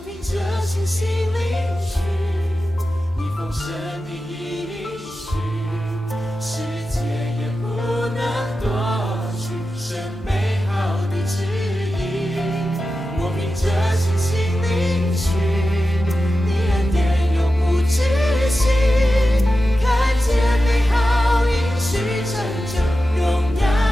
我凭着信心领取你丰盛的应许，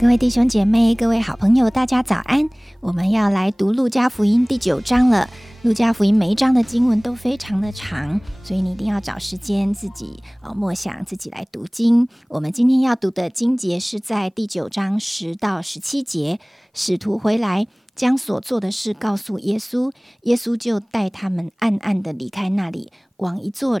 各位弟兄姐妹、各位好朋友，大家早安！我们要来读路加福音第九章了。路加福音每一章的经文都非常的长，所以你一定要找时间自己呃默想，自己来读经。我们今天要读的经节是在第九章十到十七节。使徒回来，将所做的事告诉耶稣，耶稣就带他们暗暗的离开那里，往一座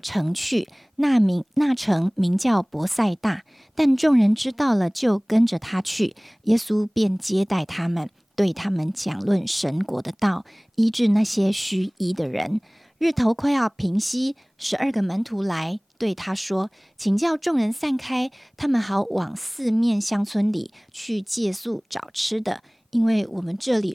城去。那名那城名叫伯赛大，但众人知道了，就跟着他去。耶稣便接待他们，对他们讲论神国的道，医治那些虚医的人。日头快要平息，十二个门徒来对他说：“请叫众人散开，他们好往四面乡村里去借宿找吃的，因为我们这里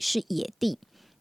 是野地。”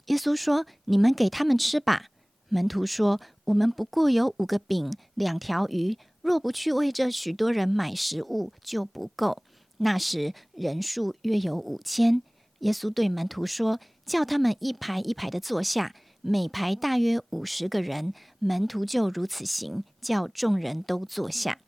耶稣说：“你们给他们吃吧。”门徒说：“我们不过有五个饼，两条鱼，若不去为这许多人买食物，就不够。”那时人数约有五千。耶稣对门徒说：“叫他们一排一排的坐下，每排大约五十个人。”门徒就如此行，叫众人都坐下。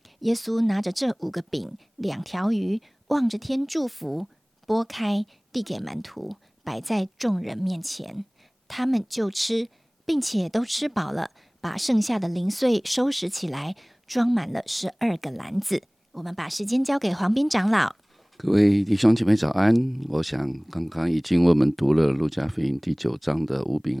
耶稣拿着这五个饼、两条鱼，望着天祝福，拨开，递给门徒，摆在众人面前。他们就吃，并且都吃饱了，把剩下的零碎收拾起来，装满了十二个篮子。我们把时间交给黄斌长老。各位弟兄姐妹早安！我想刚刚已经我们读了路加福音第九章的五饼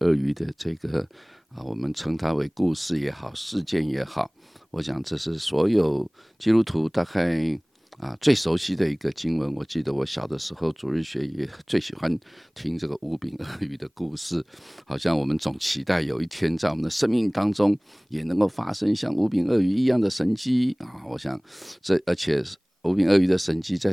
二鱼的这个啊，我们称它为故事也好，事件也好，我想这是所有基督徒大概啊最熟悉的一个经文。我记得我小的时候主日学也 最喜欢听这个五饼鳄鱼的故事，好像我们总期待有一天在我们的生命当中也能够发生像五饼鳄鱼一样的神迹啊！我想这而且。五饼鳄鱼的神迹在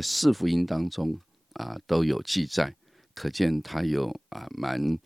四福音当中啊都有记载，可见它有啊蛮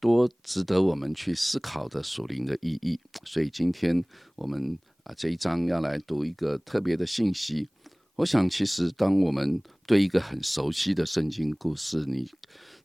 多值得我们去思考的属灵的意义。所以今天我们啊这一章要来读一个特别的信息。我想，其实当我们对一个很熟悉的圣经故事，你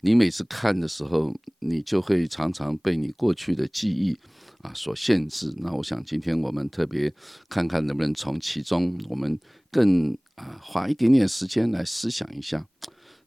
你每次看的时候，你就会常常被你过去的记忆啊所限制。那我想，今天我们特别看看能不能从其中我们更啊，花一点点时间来思想一下，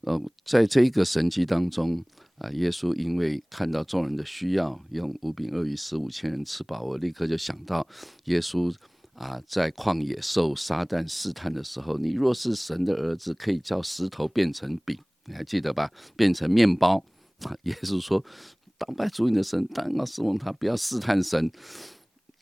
呃，在这一个神迹当中啊，耶稣因为看到众人的需要，用五饼二鱼使五千人吃饱，我立刻就想到耶稣啊，在旷野受撒旦试探的时候，你若是神的儿子，可以叫石头变成饼，你还记得吧？变成面包 啊！耶稣说：“当拜主你的神，当然要侍奉他，不要试探神。”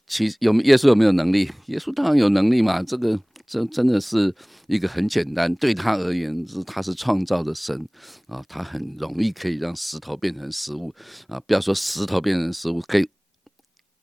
其有耶稣有没有能力？耶稣当然有能力嘛，这个。这真的是一个很简单，对他而言是他是创造的神啊，他很容易可以让石头变成食物啊，不要说石头变成食物，可以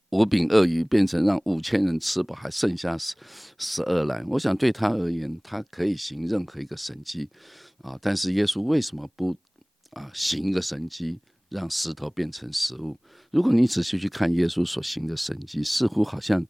五饼鳄鱼变成让五千人吃饱，还剩下十十二篮。我想对他而言，他可以行任何一个神迹啊，但是耶稣为什么不啊行一个神迹，让石头变成食物？如果你仔细去看耶稣所行的神迹，似乎好像。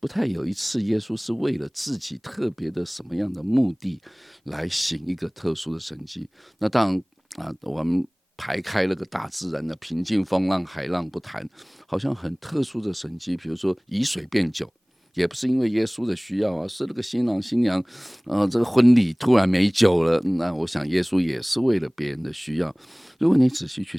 不太有一次，耶稣是为了自己特别的什么样的目的来行一个特殊的神迹。那当然啊，我们排开了个大自然的平静风浪、海浪不谈，好像很特殊的神迹，比如说以水变酒，也不是因为耶稣的需要啊，是那个新郎新娘，呃，这个婚礼突然没酒了，那我想耶稣也是为了别人的需要。如果你仔细去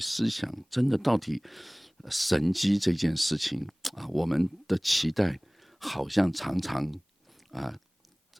思想，真的到底神迹这件事情啊，我们的期待。好像常常啊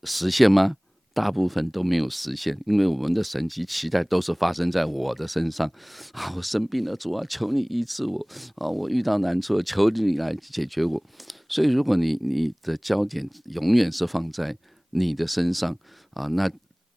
实现吗？大部分都没有实现，因为我们的神迹期待都是发生在我的身上 啊！我生病了，主啊，求你医治我啊！我遇到难处，求你来解决我。所以，如果你你的焦点永远是放在你的身上啊，那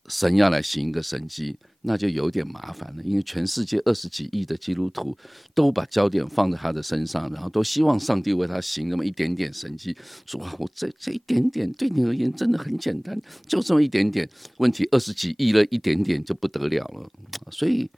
神要来行一个神迹，那就有点麻烦了，因为全世界二十几亿的基督徒都把焦点放在他的身上，然后都希望上帝为他行那么一点点神迹。说哇，我这这一点点对你而言真的很简单，就这么一点点问题，二十几亿了一点点就不得了了。所以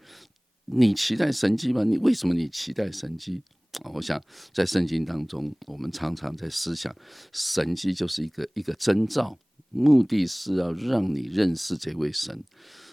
你期待神迹吗？你为什么你期待神迹？我想在圣经当中，我们常常在思想，神迹就是一个一个征兆。目的是要让你认识这位神。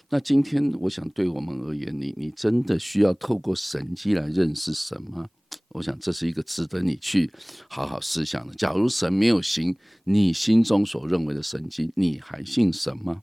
那今天我想对我们而言，你你真的需要透过神迹来认识神吗？我想这是一个值得你去好好思想的。假如神没有行你心中所认为的神迹，你还信神吗？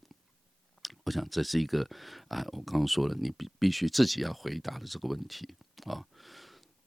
我想这是一个啊，我刚刚说了，你必必须自己要回答的这个问题啊。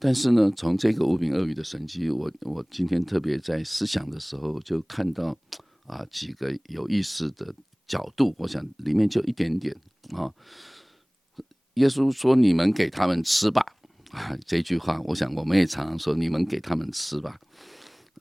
但是呢，从这个五饼鳄鱼的神迹，我我今天特别在思想的时候就看到。啊，几个有意思的角度，我想里面就一点点啊。耶稣说：“你们给他们吃吧。”啊，这句话，我想我们也常常说：“你们给他们吃吧。”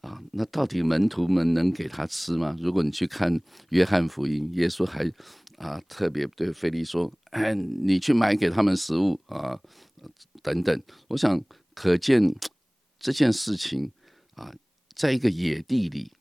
啊，那到底门徒们能给他吃吗？如果你去看约翰福音，耶稣还啊特别对菲利说：“哎，你去买给他们食物啊，等等。”我想可见这件事情啊，在一个野地里。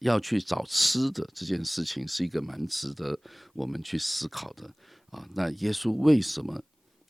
要去找吃的这件事情是一个蛮值得我们去思考的啊。那耶稣为什么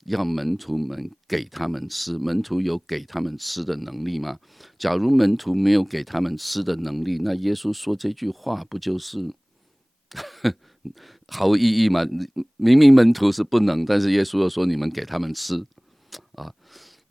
要门徒们给他们吃？门徒有给他们吃的能力吗？假如门徒没有给他们吃的能力，那耶稣说这句话不就是 毫无意义吗？明明门徒是不能，但是耶稣又说你们给他们吃啊。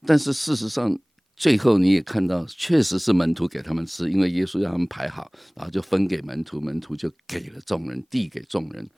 但是事实上。最后你也看到，确实是门徒给他们吃，因为耶稣让他们排好，然后就分给门徒，门徒就给了众人，递给众人。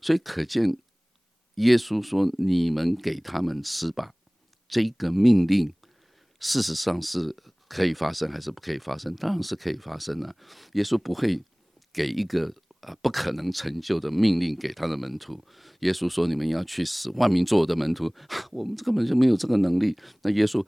所以可见，耶稣说：“你们给他们吃吧。”这个命令，事实上是可以发生还是不可以发生？当然是可以发生啊！耶稣不会给一个啊不可能成就的命令给他的门徒。耶稣说：“你们要去死万民做我的门徒。”我们根本就没有这个能力。那耶稣。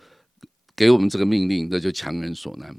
给我们这个命令，那就强人所难。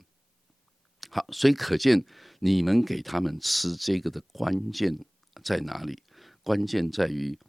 好，所以可见你们给他们吃这个的关键在哪里？关键在于，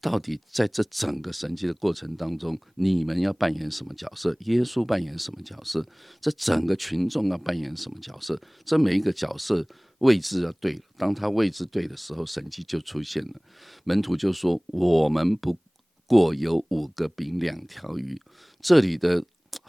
到底在这整个神迹的过程当中，你们要扮演什么角色？耶稣扮演什么角色？这整个群众要扮演什么角色？这每一个角色位置要对。当他位置对的时候，神迹就出现了。门徒就说：“我们不过有五个饼两条鱼。”这里的。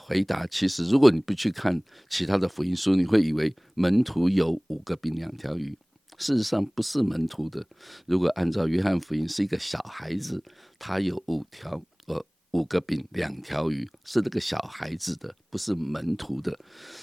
回答其实，如果你不去看其他的福音书，你会以为门徒有五个饼两条鱼。事实上不是门徒的。如果按照约翰福音，是一个小孩子，他有五条呃五个饼两条鱼，是那个小孩子的，不是门徒的。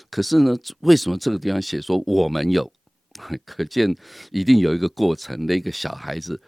可是呢，为什么这个地方写说我们有？可见一定有一个过程，那个小孩子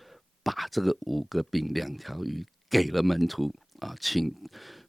把这个五个饼两条鱼给了门徒啊，请。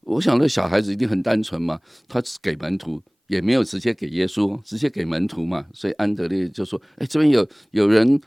我想，那小孩子一定很单纯嘛，他给门徒也没有直接给耶稣，直接给门徒嘛。所以安德烈就说：“哎，这边有有人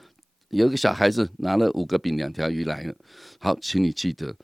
有一个小孩子拿了五个饼两条鱼来了。好，请你记得，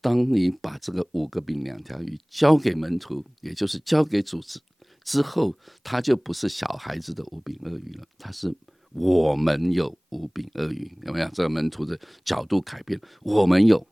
当你把这个五个饼两条鱼交给门徒，也就是交给主子之后，他就不是小孩子的五饼二鱼了，他是我们有五饼二鱼，有没有？这个门徒的角度改变，我们有，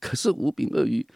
可是五饼鳄鱼。”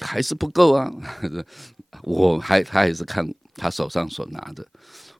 还是不够啊！我还他还是看他手上所拿的。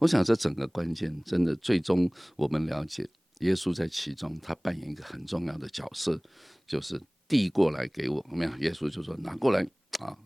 我想这整个关键真的最终我们了解，耶稣在其中他扮演一个很重要的角色，就是递过来给我。没有？耶稣就说拿过来啊，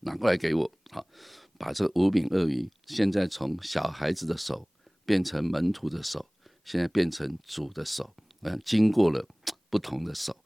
拿过来给我。好，把这五饼鳄鱼现在从小孩子的手变成门徒的手，现在变成主的手。嗯，经过了不同的手。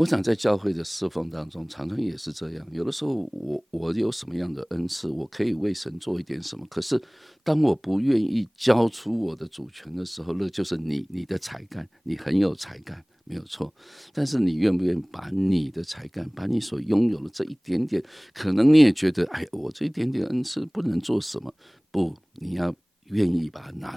我想在教会的侍奉当中，常常也是这样。有的时候，我我有什么样的恩赐，我可以为神做一点什么。可是，当我不愿意交出我的主权的时候，那就是你你的才干，你很有才干，没有错。但是，你愿不愿意把你的才干，把你所拥有的这一点点，可能你也觉得，哎，我这一点点恩赐不能做什么？不，你要。愿意把它拿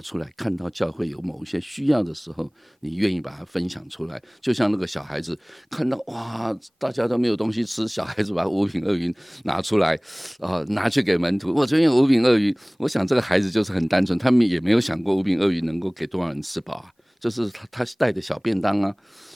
出来，看到教会有某一些需要的时候，你愿意把它分享出来。就像那个小孩子看到哇，大家都没有东西吃，小孩子把五品鳄鱼拿出来，啊，拿去给门徒。我这边有五品鳄鱼，我想这个孩子就是很单纯，他们也没有想过五品鳄鱼能够给多少人吃饱啊。就是他他带的小便当啊。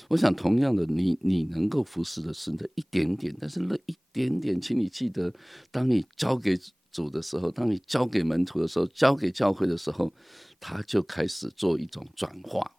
我想同样的，你你能够服侍的是那一点点，但是那一点点，请你记得，当你交给主的时候，当你交给门徒的时候，交给教会的时候，他就开始做一种转化。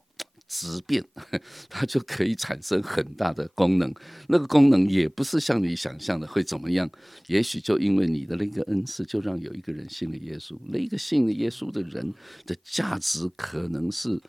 质变，它就可以产生很大的功能。那个功能也不是像你想象的会怎么样。也许就因为你的那个恩赐，就让有一个人信了耶稣。那个信了耶稣的人的价值，可能是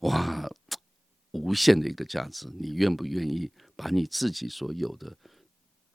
哇无限的一个价值。你愿不愿意把你自己所有的，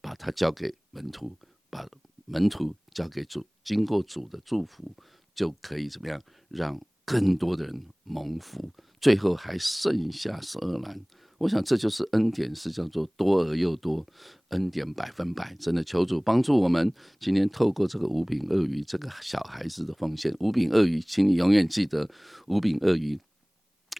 把它交给门徒，把门徒交给主，经过主的祝福，就可以怎么样，让更多的人蒙福。最后还剩下十二篮，我想这就是恩典，是叫做多而又多，恩典百分百。真的求主帮助我们，今天透过这个五饼鳄鱼这个小孩子的奉献，五饼鳄鱼，请你永远记得，五饼鳄鱼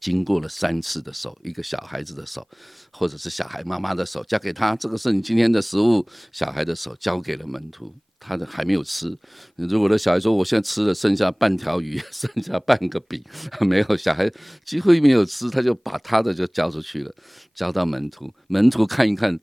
经过了三次的手，一个小孩子的手，或者是小孩妈妈的手交给他，这个是你今天的食物，小孩的手交给了门徒。他的还没有吃。如果的小孩说：“我现在吃了，剩下半条鱼，剩下半个饼，没有。”小孩几乎没有吃，他就把他的就交出去了，交到门徒。门徒看一看，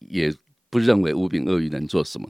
也不认为五饼鳄鱼能做什么。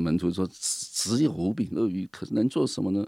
门徒说：“只有五饼鳄鱼，可能做什么呢？”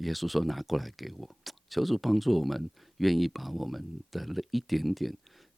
耶稣说：“拿过来给我。”求主帮助我们，愿意把我们的那一点点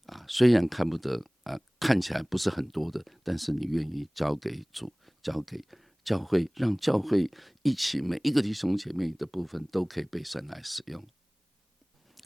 啊，虽然看不得啊，看起来不是很多的，但是你愿意交给主，交给。教会让教会一起，每一个弟兄姐妹的部分都可以被神来使用。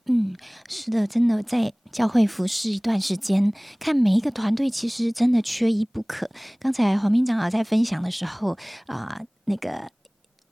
嗯，是的，真的在教会服侍一段时间，看每一个团队其实真的缺一不可。刚才黄明长老在分享的时候啊，那个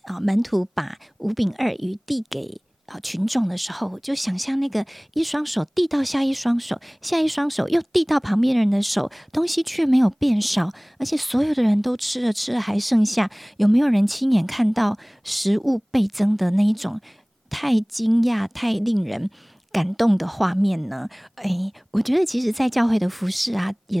啊门徒把五饼二鱼递给。啊，群众的时候，我就想象那个一双手递到下一双手，下一双手又递到旁边人的手，东西却没有变少，而且所有的人都吃了，吃了还剩下。有没有人亲眼看到食物倍增的那一种？太惊讶，太令人。感动的画面呢？哎，我觉得其实，在教会的服饰啊，也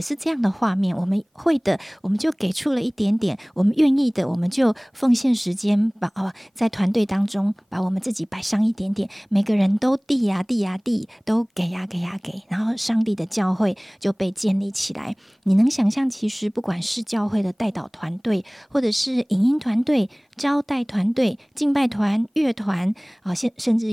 是这样的画面。我们会的，我们就给出了一点点；我们愿意的，我们就奉献时间，把哦，在团队当中把我们自己摆上一点点。每个人都递呀递呀递，都给呀给呀给，然后上帝的教会就被建立起来。你能想象，其实不管是教会的带导团队，或者是影音团队、招待团队、敬拜团、乐团啊，甚甚至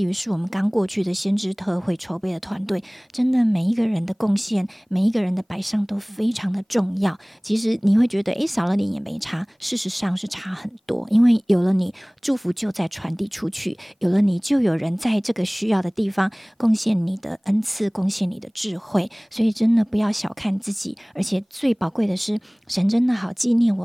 于是我们刚过去的先知特。会筹备的团队，真的每一个人的贡献，每一个人的摆上都非常的重要。其实你会觉得，诶，少了你也没差，事实上是差很多。因为有了你，祝福就在传递出去；有了你，就有人在这个需要的地方贡献你的恩赐，贡献你的智慧。所以真的不要小看自己，而且最宝贵的是，神真的好纪念我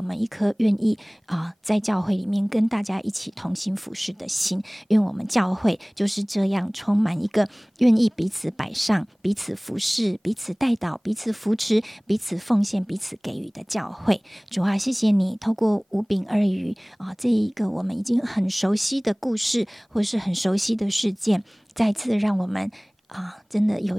们一颗愿意啊，在教会里面跟大家一起同心服侍的心。因为我们教会就是这样，充满一个。愿意彼此摆上、彼此服侍、彼此带导、彼此扶持、彼此奉献、彼此给予的教会，主啊，谢谢你透过五饼二鱼啊，这一个我们已经很熟悉的故事，或是很熟悉的事件，再次让我们啊，真的有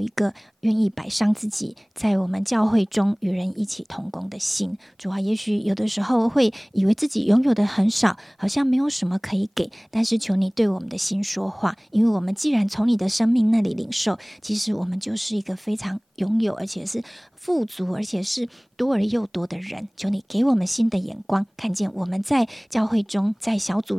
一个。愿意摆上自己，在我们教会中与人一起同工的心，主啊，也许有的时候会以为自己拥有的很少，好像没有什么可以给，但是求你对我们的心说话，因为我们既然从你的生命那里领受，其实我们就是一个非常拥有，而且是富足，而且是多而又多的人。求你给我们新的眼光，看见我们在教会中，在小组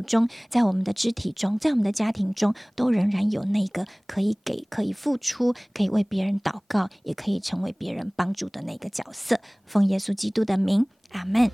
中，在我们的肢体中，在我们的家庭中，都仍然有那个可以给、可以付出、可以为别人祷。祷告也可以成为别人帮助的那个角色。奉耶稣基督的名，阿门。